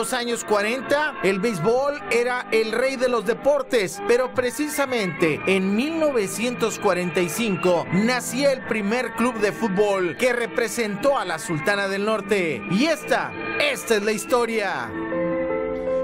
los años 40, el béisbol era el rey de los deportes, pero precisamente en 1945 nacía el primer club de fútbol que representó a la Sultana del Norte. Y esta, esta es la historia.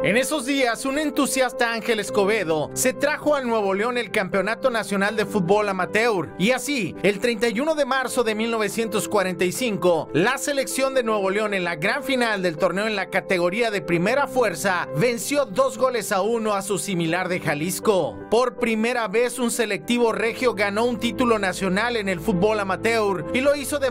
En esos días, un entusiasta Ángel Escobedo se trajo al Nuevo León el Campeonato Nacional de Fútbol Amateur. Y así, el 31 de marzo de 1945, la selección de Nuevo León en la gran final del torneo en la categoría de primera fuerza venció dos goles a uno a su similar de Jalisco. Por primera vez, un selectivo regio ganó un título nacional en el fútbol amateur y lo hizo de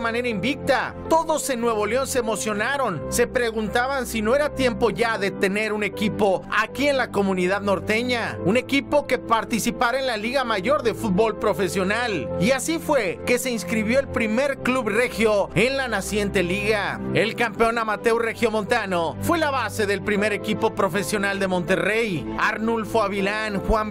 manera invicta. Todos en Nuevo León se emocionaron, se preguntaban si no era tiempo ya de tener un equipo aquí en la comunidad norteña, un equipo que participara en la Liga Mayor de Fútbol Profesional. Y así fue que se inscribió el primer club regio en la naciente liga. El campeón amateur regiomontano fue la base del primer equipo profesional de Monterrey. Arnulfo Avilán, Juan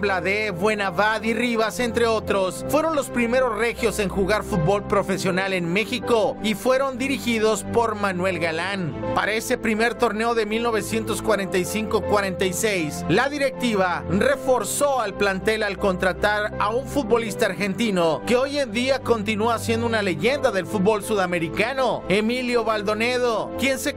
Bladé, Buenavad y Rivas, entre otros, fueron los primeros regios en jugar fútbol profesional en México y fueron dirigidos por Manuel Galán. Para ese primer torneo de 1945 46, la directiva reforzó al plantel al contratar a un futbolista argentino que hoy en día continúa siendo una leyenda del fútbol sudamericano, Emilio Baldonedo, quien se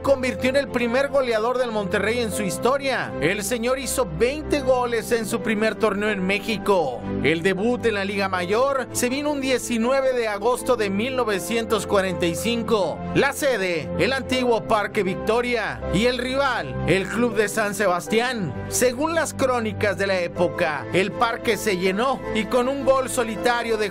convirtió en el primer goleador del Monterrey en su historia. El señor hizo 20 goles en su primer torneo en México. El debut en la Liga Mayor se vino un 19 de agosto de 1945. La sede, el antiguo Parque Victoria, y el rival, el Club de San Sebastián según las crónicas de la época, el parque se llenó y con un gol solitario de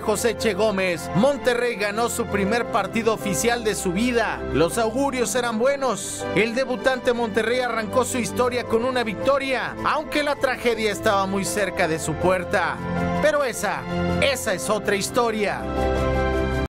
José Che Gómez, Monterrey ganó su primer partido oficial de su vida. Los augurios eran buenos. El debutante Monterrey arrancó su historia con una victoria, aunque la tragedia estaba muy cerca de su puerta. Pero esa, esa es otra historia.